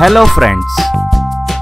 Hello friends,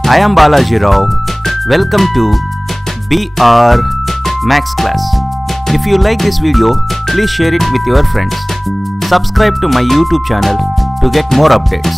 I am Balaji Rao. Welcome to BR Maths class. If you like this video, please share it with your friends. Subscribe to my YouTube channel to get more updates.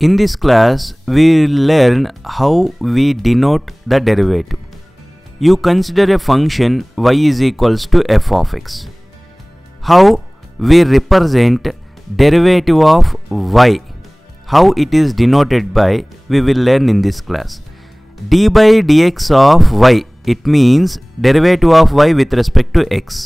In this class, we will learn how we denote the derivative. You consider a function y is equals to f of x. How we represent derivative of y how it is denoted by we will learn in this class d by dx of y it means derivative of y with respect to x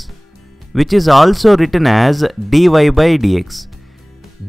which is also written as dy by dx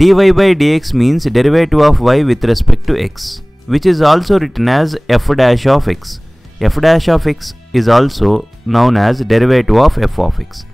dy by dx means derivative of y with respect to x which is also written as f dash of x f dash of x is also known as derivative of f of x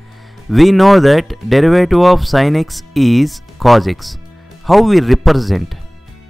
we know that derivative of sin x is cos x. How we represent?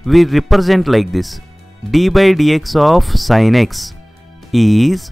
We represent like this. d by dx of sin x is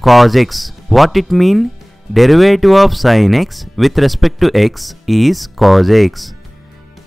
cos x. What it mean? Derivative of sin x with respect to x is cos x.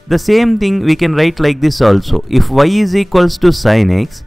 The same thing we can write like this also. If y is equals to sin x,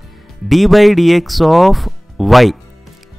d by dx of y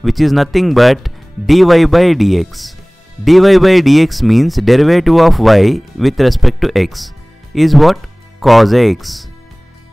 which is nothing but dy by dx dy by dx means derivative of y with respect to x is what cos x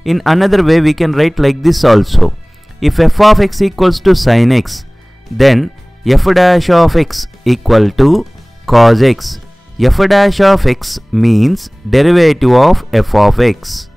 in another way we can write like this also. If f of x equals to sin x then f dash of x equal to cos x. F dash of x means derivative of f of x.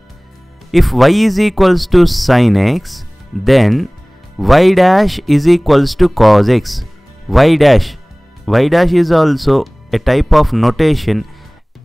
If y is equals to sin x then y dash is equals to cos x. Y dash. Y dash is also a type of notation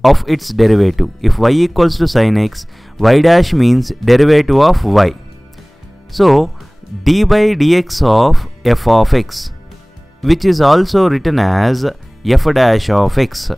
of its derivative. If y equals to sin x, y dash means derivative of y. So, d by dx of f of x, which is also written as f dash of x.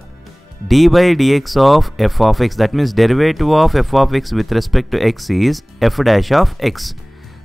d by dx of f of x, that means derivative of f of x with respect to x is f dash of x.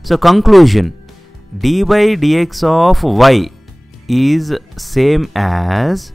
So, conclusion d by dx of y is same as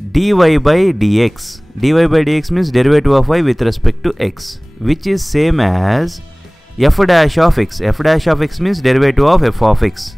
dy by dx. dy by dx means derivative of y with respect to x which is same as f dash of x. f dash of x means derivative of f of x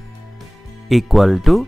equal to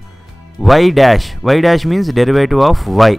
y dash. y dash means derivative of y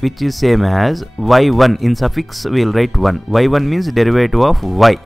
which is same as y1 in suffix we will write 1 y1 means derivative of y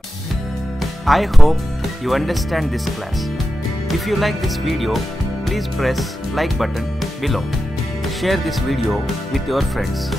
i hope you understand this class if you like this video please press like button below. Share this video with your friends.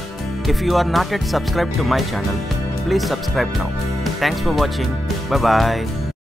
If you are not yet subscribed to my channel, please subscribe now. Thanks for watching. Bye bye.